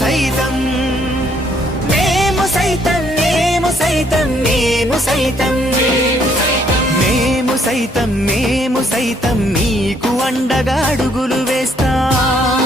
సైతం. మేము సైతం మేము సైతం మేము సైతం. మేము సైతం మేము సైతం మీకు అండగా అడుగులు వేస్తాం.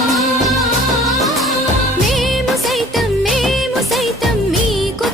మేము సైతం మేము సైతం మీకు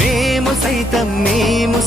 మేము సైతం మేము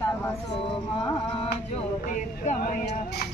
असतोमा सद्गमय तमसोमा ज्योतिर्गमय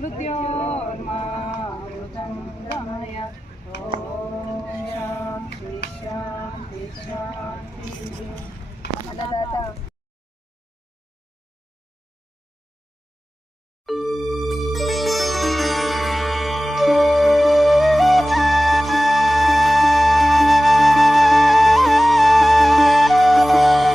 मृत्योर्मामृतं गमय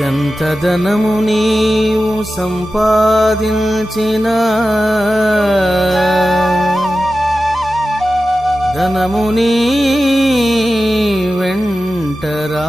ఎంత ధనము నీవు సంపాదించిన? ధనము నీ వెంటరాదురా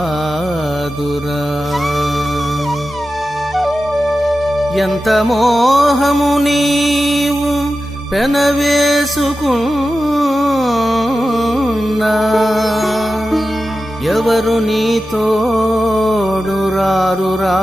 ఎంత మోహము నీవు పెనవేసుకున్నా? ఎవరు నీతోడు రారురా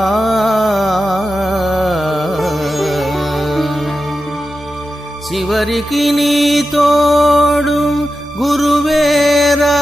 చివరికి నీతోడు గురువేరా?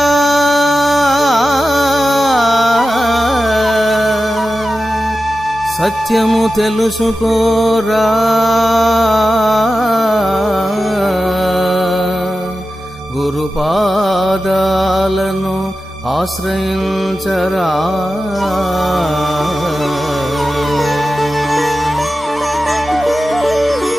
సత్యము తెలుసుకోరా? గురుపాదాలను ఆశ్రయించరా?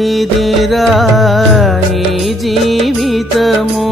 వంటిదిరా ఈ జీవితము.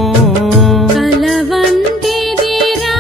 కల వంటిదిరా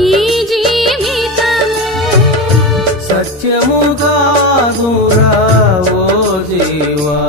ఈ జీవితము. సత్యము కాదురా ఓ జీవా.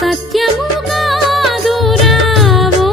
సత్యము కాదురా ఓ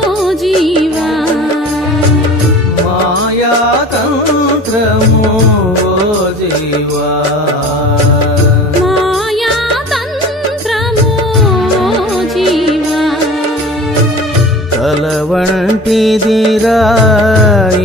కలవంటిదిరా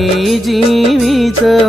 ఈ జీవితం.